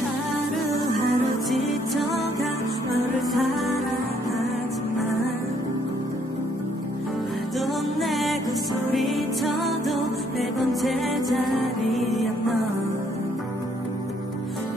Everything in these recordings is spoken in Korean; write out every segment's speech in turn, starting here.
하루하루 지쳐가 너를 사랑하지만 화도 내고 소리쳐도 네 번째 자리야 넌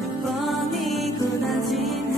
몇 번이고 다짐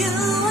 you